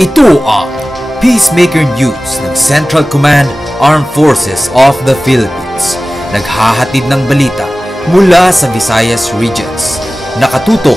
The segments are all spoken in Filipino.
Ito ang Peacemaker News ng Central Command Armed Forces of the Philippines. Naghahatid ng balita mula sa Visayas Regions. Nakatutok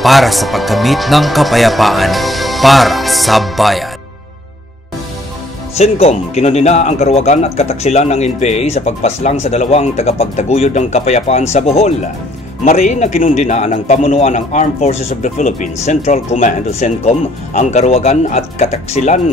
para sa pagkamit ng kapayapaan para sa bayan. CENTCOM kinunina ang karuwagan at kataksilan ng NPA sa pagpaslang sa dalawang tagapagtaguyod ng kapayapaan sa Bohol. Mariin na kinundinaan ng pamunuan ng Armed Forces of the Philippines Central Command o CENTCOM ang karuwagan at kataksilan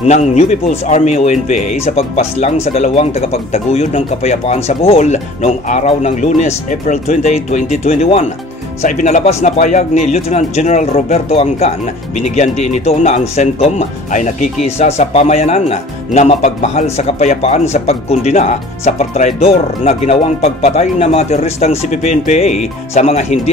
ng New People's Army o NPA sa pagpaslang sa dalawang tagapagtaguyod ng kapayapaan sa Bohol noong araw ng lunes, April 28, 2021. Sa ipinalabas na payag ni Lieutenant General Roberto Angkan, binigyan din ito na ang CENTCOM ay nakikisa sa pamayanan na mapagmahal sa kapayapaan sa pagkundina sa pertraidor na ginawang pagpatay ng mga teroristang CPP-NPA sa mga hindi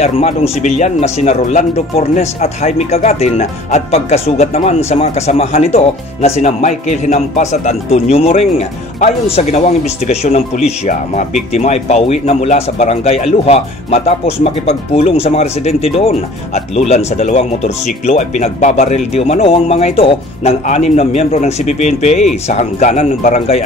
armadong sibilyan na sina Rolando Fornes at Jaime Cagatin at pagkasugat naman sa mga kasamahan nito na sina Michael Hinampas at Antonio Moring. Ayon sa ginawang investigasyon ng pulisya, mga biktima ay pauwi na mula sa barangay Aluha matapos makipagpulong sa mga residente doon at lulan sa dalawang motorsiklo ay pinagbabaril di umano ang mga ito ng anim na miyembro ng CPP-NPA sa hangganan ng barangay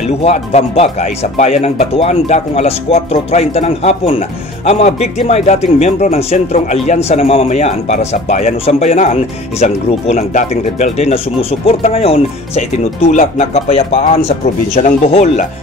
Aluha at Bambakay sa bayan ng Batuan dakong alas 4.30 ng hapon. Ang mga biktima ay dating miyembro ng Sentrong Alyansa ng Mamamayan para sa Bayan o Sambayanan, isang grupo ng dating rebelde na sumusuporta ngayon sa itinutulak na kapayapaan sa probinsya ng Bohol.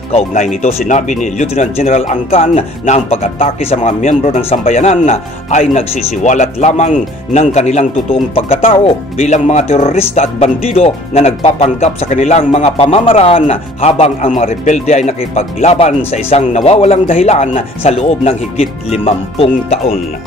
Kaugnay nito sinabi ni Lieutenant General Angkan na ang pag-atake sa mga miyembro ng sambayanan ay nagsisiwalat lamang ng kanilang totoong pagkatao bilang mga terorista at bandido na nagpapanggap sa kanilang mga pamamaraan habang ang mga rebelde ay nakipaglaban sa isang nawawalang dahilan sa loob ng higit limampung taon.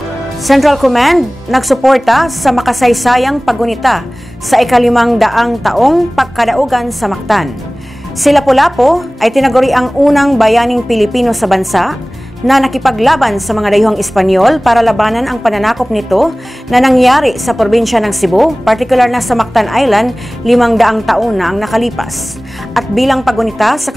Central Command nagsuporta sa makasaysayang pagunita sa ikalimang daang taong pagkadaugan sa Mactan. Si Lapu-Lapu ay tinaguri ang unang bayaning Pilipino sa bansa na nakipaglaban sa mga dayuhang Espanyol para labanan ang pananakop nito na nangyari sa probinsya ng Cebu, particular na sa Mactan Island, limang daang taon na ang nakalipas. At bilang pagunita sa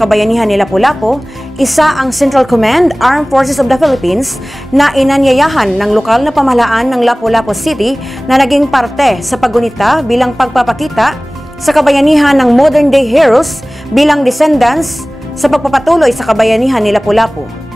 kabayanihan ni Lapu-Lapu, isa ang Central Command Armed Forces of the Philippines na inanyayahan ng lokal na pamahalaan ng Lapu-Lapu City na naging parte sa pagunita bilang pagpapakita sa kabayanihan ng modern day heroes bilang descendants sa pagpapatuloy sa kabayanihan ni Lapu-Lapu.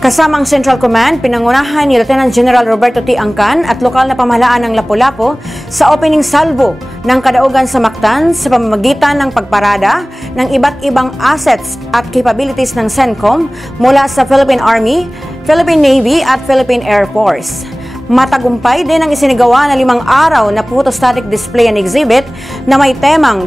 Kasamang Central Command, pinangunahan ni Lieutenant General Roberto T. Angkan at lokal na pamahalaan ng Lapu-Lapu sa opening salvo ng kadaugan sa Mactan sa pamamagitan ng pagparada ng iba't ibang assets at capabilities ng CENTCOM mula sa Philippine Army, Philippine Navy at Philippine Air Force. Matagumpay din ang isinigawa na limang araw na photostatic display and exhibit na may temang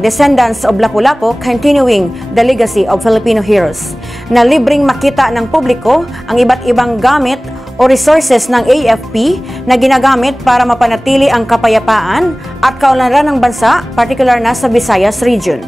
Descendants of Lapu-Lapu Continuing the Legacy of Filipino Heroes na libreng makita ng publiko ang iba't ibang gamit o resources ng AFP na ginagamit para mapanatili ang kapayapaan at kaunlaran ng bansa, particular na sa Visayas region.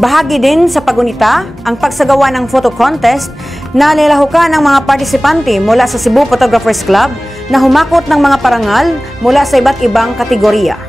Bahagi din sa pagunita ang pagsagawa ng photo contest na nilahukan ng mga partisipante mula sa Cebu Photographers Club na humakot ng mga parangal mula sa iba't ibang kategorya.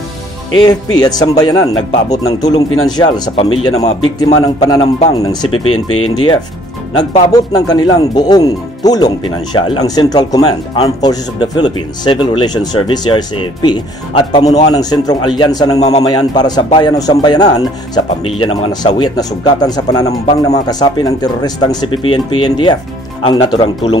AFP at Sambayanan nagpaabot ng tulong pinansyal sa pamilya ng mga biktima ng pananambang ng CPP-NP-NDF. Nagpaabot ng kanilang buong tulong pinansyal ang Central Command, Armed Forces of the Philippines, Civil Relations Service, CRCAP, at pamunuan ng Sentrong Alyansa ng Mamamayan para sa Bayan o Sambayanan sa pamilya ng mga nasawi at nasugatan sa pananambang ng mga kasapi ng teroristang CPP-NP-NDF. Ang naturang tulong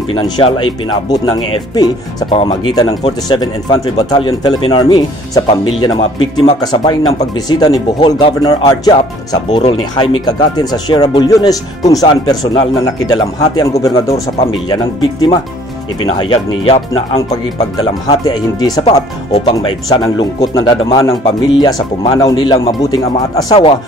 pinansyal ay pinabot ng AFP sa pamamagitan ng 47 Infantry Battalion Philippine Army sa pamilya ng mga biktima kasabay ng pagbisita ni Bohol Governor Arjap sa burol ni Jaime Cagatin sa Sierra Bulyones kung saan personal na nakidalamhati ang gobernador sa pamilya ng biktima. Ipinahayag ni Yap na ang pagipagdalamhati ay hindi sapat upang maibsan ang lungkot na dadama ng pamilya sa pumanaw nilang mabuting ama at asawa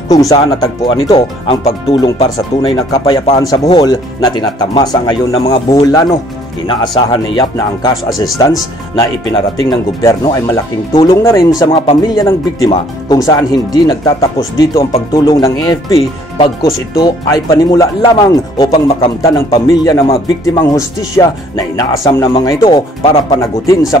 kung saan natagpuan nito ang pagtulong para sa tunay na kapayapaan sa Bohol na tinatamasa ngayon ng mga Boholano. Inaasahan ni Yap na ang cash assistance na ipinarating ng gobyerno ay malaking tulong na rin sa mga pamilya ng biktima kung saan hindi nagtatapos dito ang pagtulong ng AFP pagkus ito ay panimula lamang upang makamtan ng pamilya ng mga biktimang hustisya na inaasam ng mga ito para panagutin sa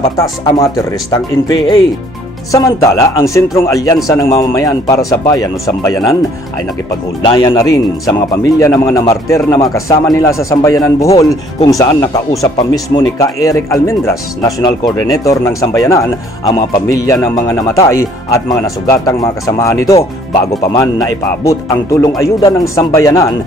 batas ang mga teroristang NPA. Samantala, ang Sentrong Alyansa ng Mamamayan para sa Bayan o Sambayanan ay nakipag-ugnayan na rin sa mga pamilya ng mga namartir na mga kasama nila sa Sambayanan Bohol kung saan nakausap pa mismo ni Ka Eric Almendras, National Coordinator ng Sambayanan, ang mga pamilya ng mga namatay at mga nasugatang mga kasamahan nito bago pa man na ipaabot ang tulong ayuda ng Sambayanan,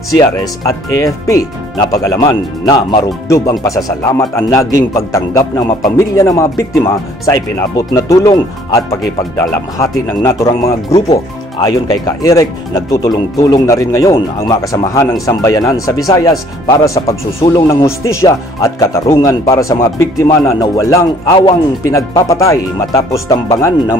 CRS at AFP. Napag-alaman na marubdob ang pasasalamat ang naging pagtanggap ng mga pamilya ng mga biktima sa ipinabot na tulong at pagipagdalamhati ng naturang mga grupo. Ayon kay Ka Eric, nagtutulong-tulong na rin ngayon ang mga kasamahan ng sambayanan sa Visayas para sa pagsusulong ng hustisya at katarungan para sa mga biktima na nawalang awang pinagpapatay matapos tambangan ng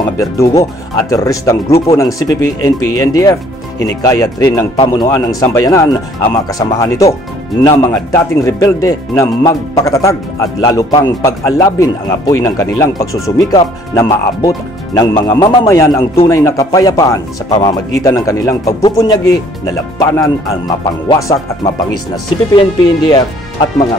mga berdugo at teroristang grupo ng CPP, NP, NDF. Hinikayat rin ng pamunuan ng sambayanan ang mga kasamahan nito na mga dating rebelde na magpakatatag at lalo pang pag-alabin ang apoy ng kanilang pagsusumikap na maabot ng mga mamamayan ang tunay na kapayapaan sa pamamagitan ng kanilang pagpupunyagi na labanan ang mapangwasak at mapangis na CPP-NP-NDF at mga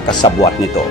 kasabwat nito.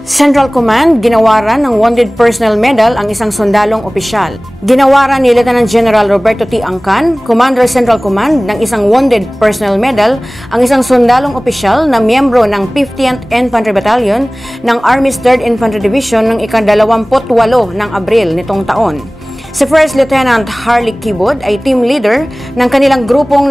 Central Command, ginawaran ng Wounded Personnel Medal ang isang sundalong opisyal. Ginawaran ni Lieutenant General Roberto T. Angkan, Commander Central Command, ng isang Wounded Personnel Medal ang isang sundalong opisyal na miyembro ng 50th Infantry Battalion ng Army's 3rd Infantry Division ng ika-28 ng Abril nitong taon. Si First Lieutenant Harley Kibod ay team leader ng kanilang grupong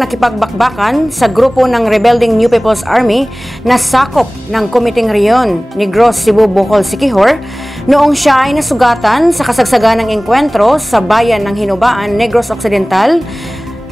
nakipagbakbakan sa grupo ng Rebelding New People's Army na sakop ng Kumiting Riyon Negros Cebu Bohol Sikihor noong siya ay nasugatan sa kasagsagan ng engkwentro sa bayan ng Hinubaan, Negros Occidental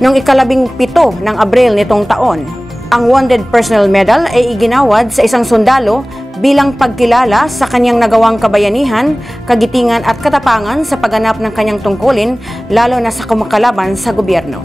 noong ikalabing pito ng Abril nitong taon. Ang Wounded Personnel Medal ay iginawad sa isang sundalo bilang pagkilala sa kanyang nagawang kabayanihan, kagitingan at katapangan sa pagganap ng kanyang tungkulin lalo na sa kumakalaban sa gobyerno.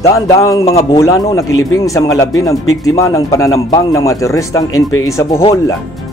Daan-daang mga bulano nakilibing sa mga labi ng biktima ng pananambang ng mga teroristang NPA sa Bohol.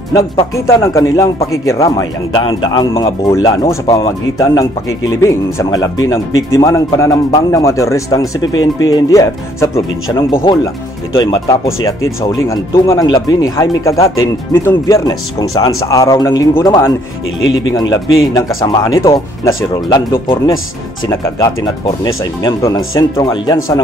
Nagpakita ng kanilang pakikiramay ang daan-daang mga Boholano sa pamamagitan ng pakikilibing sa mga labi ng biktima ng pananambang ng mga teroristang CPP-NP-NDF sa probinsya ng Bohol. Ito ay matapos iatid sa huling hantungan ang labi ni Jaime Cagatin nitong biyernes kung saan sa araw ng linggo naman ililibing ang labi ng kasamahan nito na si Rolando Pornes. Sina Cagatin at Pornes ay membro ng Sentrong Alyansa ng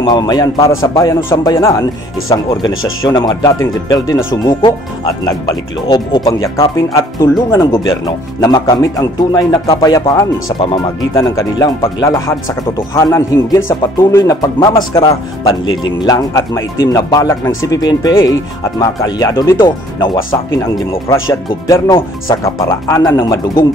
Mamamayan para sa Bayan ng Sambayanan, isang organisasyon ng mga dating rebelde na sumuko at nagbalik loob upang yakapin at tulungan ng gobyerno na makamit ang tunay na kapayapaan sa pamamagitan ng kanilang paglalahad sa katotohanan hinggil sa patuloy na pagmamaskara, panlilinglang at maitim na balak ng CPP-NPA at mga kaalyado nito na wasakin ang demokrasya at gobyerno sa kaparaanan ng madugong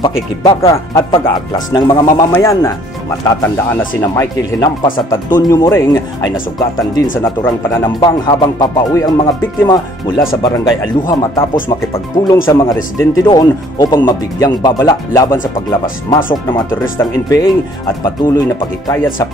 pakikibaka at pag-aaklas ng mga mamamayan. Matatandaan na sina Michael Hinampas at Antonio Moreng ay nasugatan din sa naturang pananambang habang papauwi ang mga biktima mula sa barangay Aluha matapos makipagpulong sa mga residente doon upang mabigyang babala laban sa paglabas-masok ng mga turistang NPA at patuloy na pagkikayat sa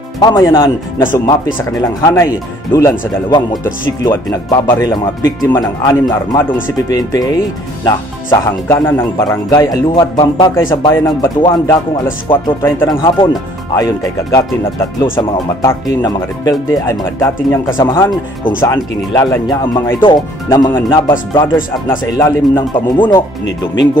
pamayanan na sumapi sa kanilang hanay. Lulan sa dalawang motorsiklo at pinagbabaril ang mga biktima ng anim na armadong CPP-NPA na sa hangganan ng barangay Aluhat, Bambakay sa bayan ng Batuan dakong alas 4.30 ng hapon. Ayon kay Kagatin na tatlo sa mga umatake na mga rebelde ay mga dati niyang kasamahan kung saan kinilala niya ang mga ito ng mga Nabas Brothers at nasa ilalim ng pamumuno ni Domingo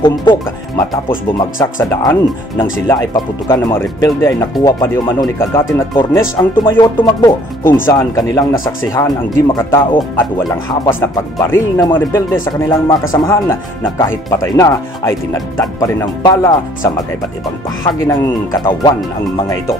Kumpok. Matapos bumagsak sa daan nang sila ay paputukan ng mga rebelde ay nakuha pa di umano ni Kagatin at Fornes ang tumayo at tumakbo kung saan kanilang nasaksihan ang di makatao at walang habas na pagbaril ng mga rebelde sa kanilang mga kasamahan na kahit patay na ay tinadtad pa rin ng bala sa magkaiba't ibang bahagi ng katawan ang mga mga ito.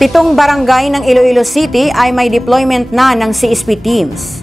Pitong barangay ng Iloilo City ay may deployment na ng CSP teams.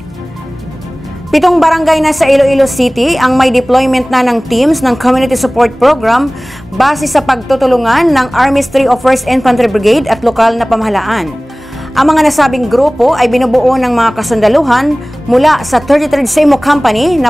Pitong barangay na sa Iloilo City ang may deployment na ng teams ng Community Support Program base sa pagtutulungan ng Army's 3 of 1st Infantry Brigade at lokal na pamahalaan. Ang mga nasabing grupo ay binubuo ng mga kasundaluhan mula sa 33rd Semo Company na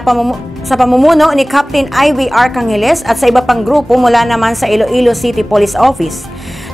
sa pamumuno ni Captain Ivy Arcangeles at sa iba pang grupo mula naman sa Iloilo City Police Office.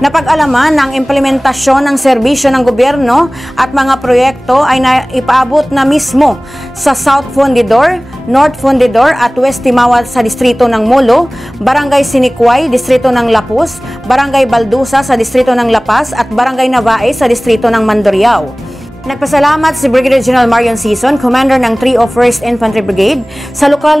Napag-alaman ng implementasyon ng serbisyo ng gobyerno at mga proyekto ay naipaabot na mismo sa South Fundidor, North Fundidor at West Timawat sa distrito ng Molo, Barangay Sinikway, distrito ng Lapus, Barangay Baldusa sa distrito ng Lapas at Barangay Navae sa distrito ng Mandurriao. Nagpasalamat si Brigadier General Marion Season, Commander ng 301st Infantry Brigade, sa lokal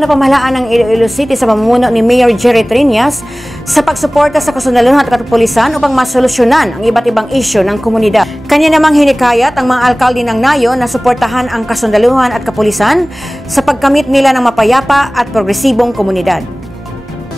na pamahalaan ng Iloilo City sa pamumuno ni Mayor Jerry Trinas sa pagsuporta sa kasundaluhan at katupulisan upang masolusyonan ang iba't ibang isyo ng komunidad. Kanya namang hinikayat ang mga alkalde ng Nayo na suportahan ang kasundaluhan at kapulisan sa pagkamit nila ng mapayapa at progresibong komunidad.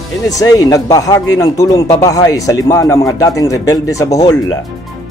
NSA nagbahagi ng tulong pabahay sa lima ng mga dating rebelde sa Bohol.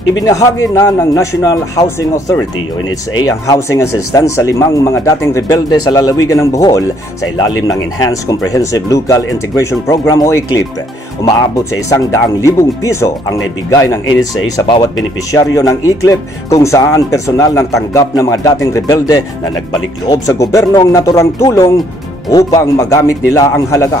Ibinahagi na ng National Housing Authority o NHA ang housing assistance sa limang mga dating rebelde sa lalawigan ng Bohol sa ilalim ng Enhanced Comprehensive Local Integration Program o ECLIP. Umaabot sa isang daang libong piso ang naibigay ng NHA sa bawat benepisyaryo ng ECLIP kung saan personal ng tanggap ng mga dating rebelde na nagbalik loob sa gobyerno ang naturang tulong upang magamit nila ang halaga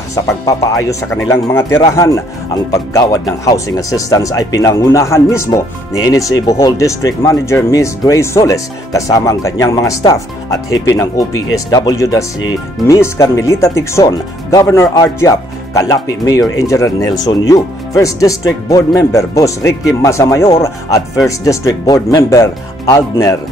sa pagpapaayos sa kanilang mga tirahan. Ang paggawad ng housing assistance ay pinangunahan mismo ni NHA Bohol District Manager Ms. Grace Soles kasama ang kanyang mga staff at hipi ng OPSW na si Ms. Carmelita Tixon, Governor Art Yap, Kalapi Mayor Engineer Nelson Yu, First District Board Member Boss Ricky Masamayor at First District Board Member Aldner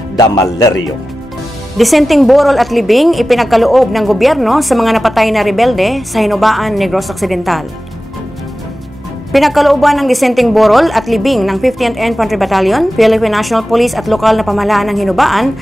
Damalerio. Disenteng borol at libing ipinagkaloob ng gobyerno sa mga napatay na rebelde sa Hinubaan, Negros Occidental. Pinagkalooban ng disenteng borol at libing ng 50th Infantry Battalion, Philippine National Police at lokal na pamahalaan ng Hinubaan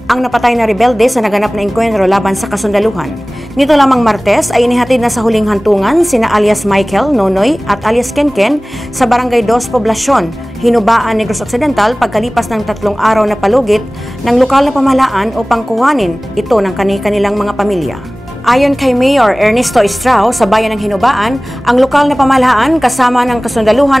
ang napatay na rebelde sa naganap na engkwentro laban sa kasundaluhan. Nito lamang Martes ay inihatid na sa huling hantungan sina alias Michael Nonoy at alias Kenken sa Barangay Dos Poblacion, Hinubaan, Negros Occidental pagkalipas ng tatlong araw na palugit ng lokal na pamahalaan upang kuhanin ito ng kanilang mga pamilya. Ayon kay Mayor Ernesto Estrao sa bayan ng Hinubaan, ang lokal na pamahalaan kasama ng kasundaluhan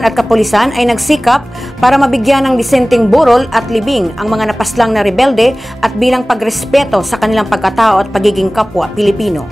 at kapulisan ay nagsikap para mabigyan ng disenteng burol at libing ang mga napaslang na rebelde at bilang pagrespeto sa kanilang pagkatao at pagiging kapwa Pilipino.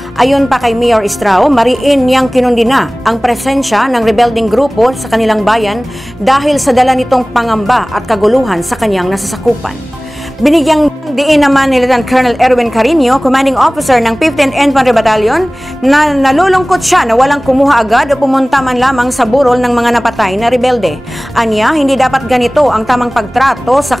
Ayon pa kay Mayor Estrao, mariin niyang kinundina ang presensya ng rebelding grupo sa kanilang bayan dahil sa dala nitong pangamba at kaguluhan sa kanyang nasasakupan. Binigyang diin naman ni Lieutenant Colonel Erwin Carino, commanding officer ng 15th Infantry Battalion, na nalulungkot siya na walang kumuha agad o pumunta man lamang sa burol ng mga napatay na rebelde. Anya, hindi dapat ganito ang tamang pagtrato sa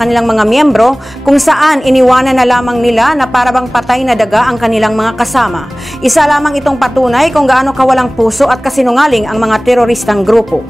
kanilang mga miyembro kung saan iniwanan na lamang nila na parabang patay na daga ang kanilang mga kasama. Isa lamang itong patunay kung gaano kawalang puso at kasinungaling ang mga teroristang grupo.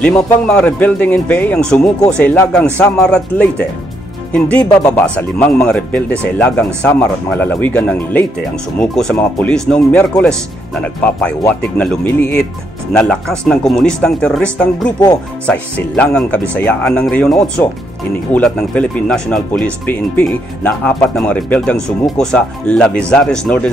Lima pang mga rebuilding NPA ang sumuko sa Ilagang Samar at Leyte hindi bababa sa limang mga rebelde sa Ilagang Samar at mga lalawigan ng Leyte ang sumuko sa mga pulis noong Miyerkules na nagpapahiwatig na lumiliit na lakas ng komunistang teroristang grupo sa silangang kabisayaan ng Rion 8. Iniulat ng Philippine National Police PNP na apat na mga rebelde ang sumuko sa Lavizares Northern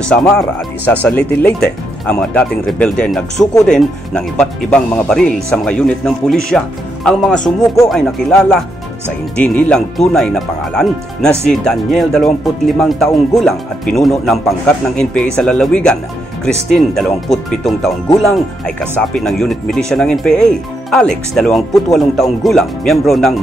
Samar at isa sa Leyte Leyte. Ang mga dating rebelde ay nagsuko din ng iba't ibang mga baril sa mga unit ng pulisya. Ang mga sumuko ay nakilala sa hindi nilang tunay na pangalan na si Daniel 25 taong gulang at pinuno ng pangkat ng NPA sa lalawigan. Christine 27 taong gulang ay kasapi ng unit militia ng NPA. Alex 28 taong gulang, miyembro ng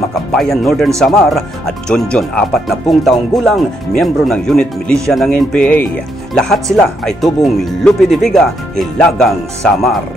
Makabayan Northern Samar at John John 40 taong gulang, miyembro ng unit militia ng NPA. Lahat sila ay tubong Lupi de Viga, Hilagang Samar.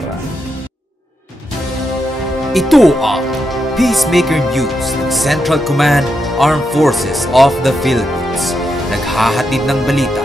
Ito ang Peacemaker News ng Central Command Armed Forces of the Philippines. Naghahatid ng balita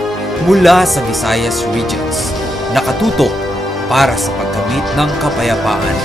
mula sa Visayas Regions. Nakatutok para sa pagkamit ng kapayapaan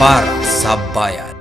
para sa bayan.